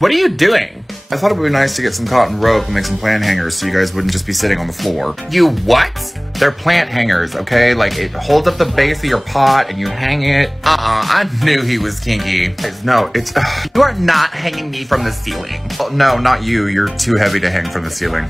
What are you doing? I thought it would be nice to get some cotton rope and make some plant hangers so you guys wouldn't just be sitting on the floor. You what? They're plant hangers, okay? Like it holds up the base of your pot and you hang it. Uh-uh, I knew he was kinky. Guys, No, it's. You are not hanging me from the ceiling. Oh, no, not you. You're too heavy to hang from the ceiling.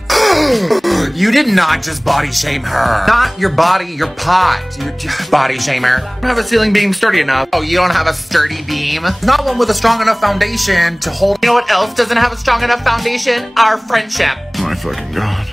You did not just body shame her. Not your body, your pot. Your body shamer. I don't have a ceiling beam sturdy enough. Oh, you don't have a sturdy beam? Not one with a strong enough foundation to hold. You know what else doesn't have a strong enough foundation? Our friendship. My fucking god.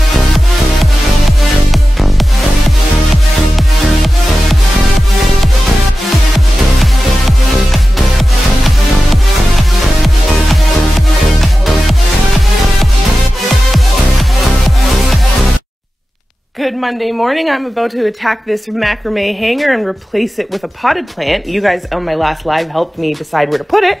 Monday morning. I'm about to attack this macrame hanger and replace it with a potted plant. You guys on my last live helped me decide where to put it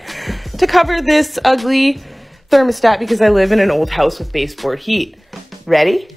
to cover this ugly thermostat because I live in an old house with baseboard heat. Ready?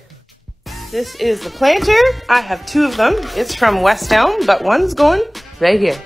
This is the planter. I have two of them. It's from West Elm, but one's going right here.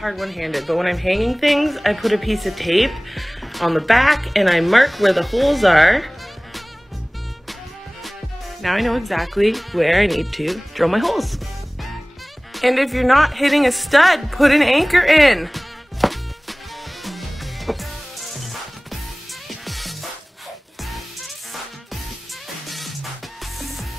Hard one handed, but when I'm hanging things, I put a piece of tape on the back and I mark where the holes are now I know exactly where I need to drill my holes. And if you're not hitting a stud, put an anchor in.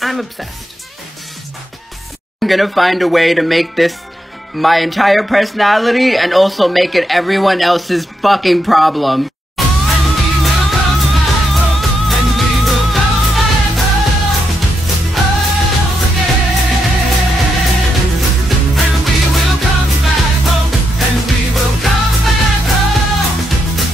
I'm obsessed. I'm gonna find a way to make this my entire personality and also make it everyone else's fucking problem.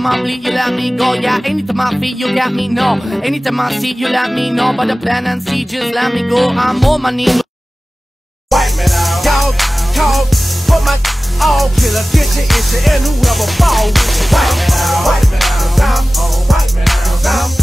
Anytime I bleed, you let me go. Yeah, anytime I feel, you got me. No, anytime I see, you let me know. But the plan and see, just let me go. I'm on my knees. Dog, talk, put my all killer, get your issue, and whoever fall with you. White man, white man, cause I'm on oh, white man, cause I'm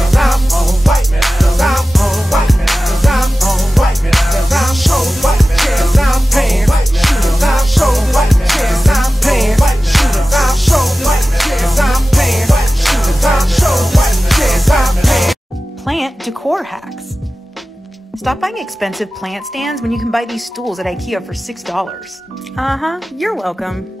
Stop buying expensive plant stands when you can buy these stools at IKEA for $6. Uh huh, you're welcome.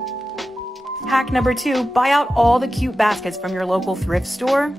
Hack number two buy out all the cute baskets from your local thrift store.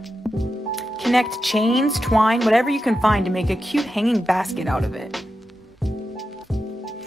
Connect chains, twine, whatever you can find to make a cute hanging basket out of it.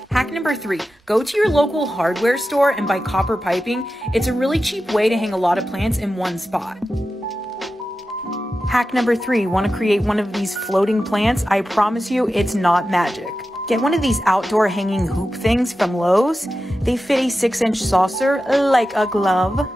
Hack number three go to your local hardware store and buy copper piping. It's a really cheap way to hang a lot of plants in one spot. Hack number three want to create one of these floating plants? I promise you, it's not magic. Get one of these outdoor hanging hoop things from Lowe's. They fit a 6 inch saucer like a glove.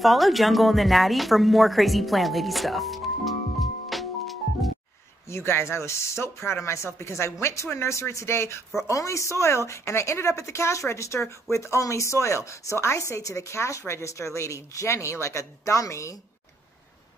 Follow Jungle and the Natty for more crazy plant lady stuff. You guys, I was so proud of myself because I went to a nursery today for only soil and I ended up at the cash register with only soil. So I say to the cash register lady, Jenny, like a dummy,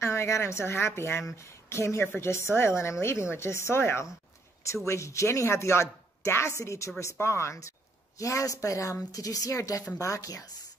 Oh my god, I'm so happy. I'm came here for just soil and I'm leaving with just soil. To which Jenny had the audacity to respond, Yes, but um, did you see our Dieffenbachias?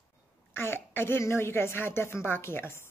I I didn't know you guys had Dieffenbachias.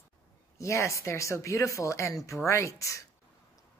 Yes, they're so beautiful and bright.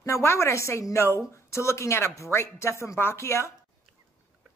Now, why would I say no to looking at a bright Dieffenbachia?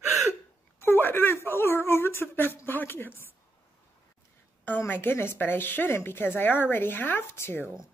why did I follow her over to the Dieffenbachias? Oh my goodness, but I shouldn't because I already have to.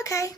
Okay.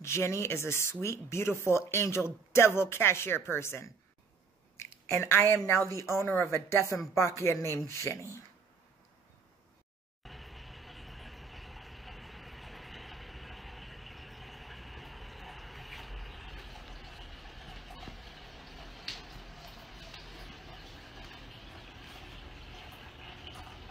Jenny is a sweet, beautiful, angel, devil cashier person. And I am now the owner of a Dieffenbachia named Jenny.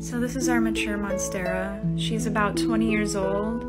So this is our mature monstera. She's about 20 years old.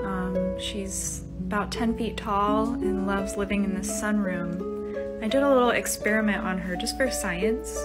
Um, she's about 10 feet tall and loves living in the sunroom. I did a little experiment on her just for science.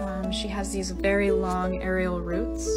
Um, she has these very long aerial roots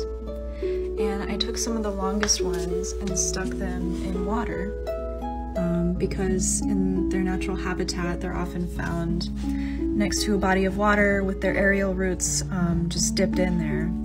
and I took some of the longest ones and stuck them in water um, because in their natural habitat they're often found next to a body of water with their aerial roots um, just dipped in there.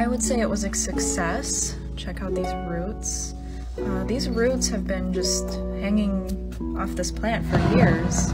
I would say it was a success. Check out these roots. Uh, these roots have been just hanging off this plant for years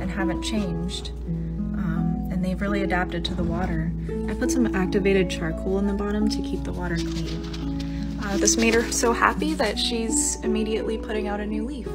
and haven't changed. Um, and they've really adapted to the water. I put some activated charcoal in the bottom to keep the water clean. Uh, this made her so happy that she's immediately putting out a new leaf.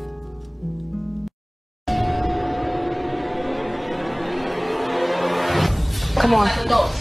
Come on,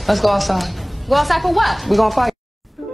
let's go outside. Go outside for what? We're gonna fight.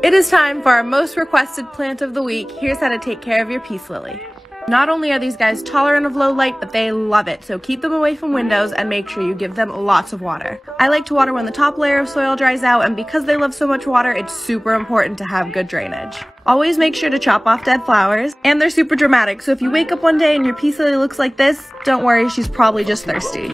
It is time for our most requested plant of the week. Here's how to take care of your peace lily. Not only are these guys tolerant of low light, but they love it, so keep them away from windows and make sure you give them lots of water. I like to water when the top layer of soil dries out, and because they love so much water, it's super important to have good drainage. Always make sure to chop off dead flowers, and they're super dramatic, so if you wake up one day and your peace lily looks like this, don't worry, she's probably just thirsty.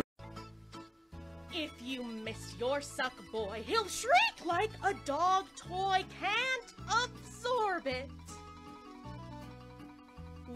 Your suck boy, he'll shriek like a dog toy can't absorb it.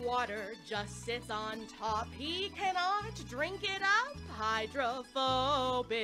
Water just sits on top, he cannot drink it up. Hydrophobic.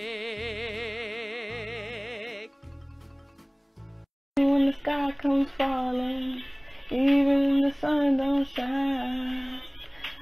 When the sky comes falling, even the sun don't shine.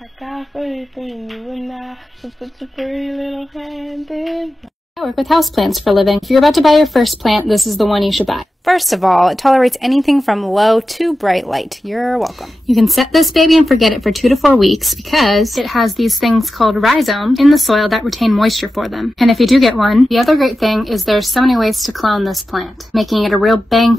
I got faith in you and I, so put your pretty little hand in. I work with houseplants for a living. If you're about to buy your first plant, this is the one you should buy. First of all, it tolerates anything from low to bright light. You're welcome. You can set this baby and forget it for two to four weeks because it has these things called rhizomes in the soil that retain moisture for them. And if you do get one, the other great thing is there's so many ways to clone this plant, making it a real bang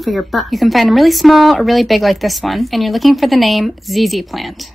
for your buck. You can find them really small or really big like this one, and you're looking for the name ZZ plant.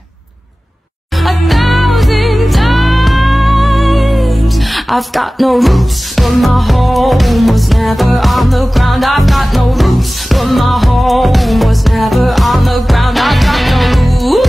I've got no roots, but my home was never on the ground. I've got no roots, but my home was never on the ground. I've got no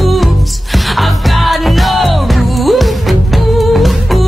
roots. I've got no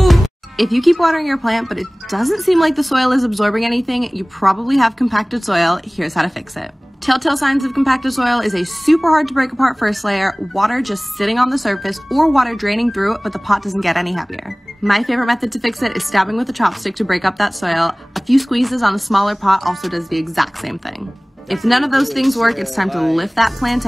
roots. If you keep watering your plant, but it doesn't seem like the soil is absorbing anything, you probably have compacted soil. Here's how to fix it. Telltale signs of compacted soil is a super hard to break apart first layer, water just sitting on the surface, or water draining through it, but the pot doesn't get any heavier. My favorite method to fix it is stabbing with a chopstick to break up that soil. A few squeezes on a smaller pot also does the exact same thing. If none of those things work, it's time to lift that plant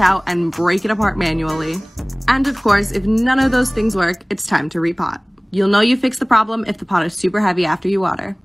out and break it apart manually. And of course, if none of those things work, it's time to repot. You'll know you fixed the problem if the pot is super heavy after you water.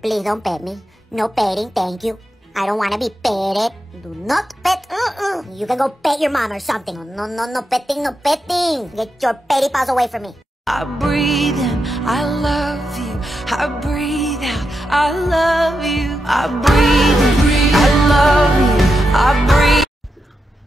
Please don't pet me. No petting, thank you. I don't want to be petted. Do not pet. Uh-uh. You can go pet your mom or something. No, no, no petting, no petting. Get your petty paws away from me. I breathe in, I love you. I breathe out, I love you. I breathe in, I love you. I breathe.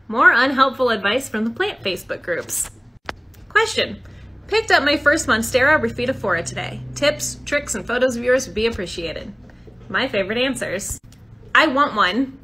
More unhelpful advice from the plant Facebook groups. Question. Picked up my first Monstera Rhaphidophora today. Tips, tricks, and photos of yours would be appreciated. My favorite answers. I want one.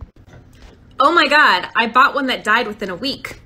Oh my god, I bought one that died within a week.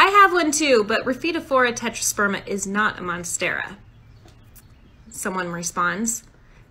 I have one too, but Rhaphidophora tetrasperma is not a monstera. Someone responds.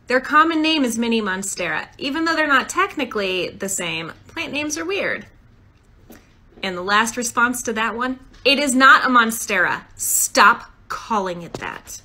Their common name is mini monstera. Even though they're not technically the same, plant names are weird. And the last response to that one, it is not a monstera. Stop calling it that.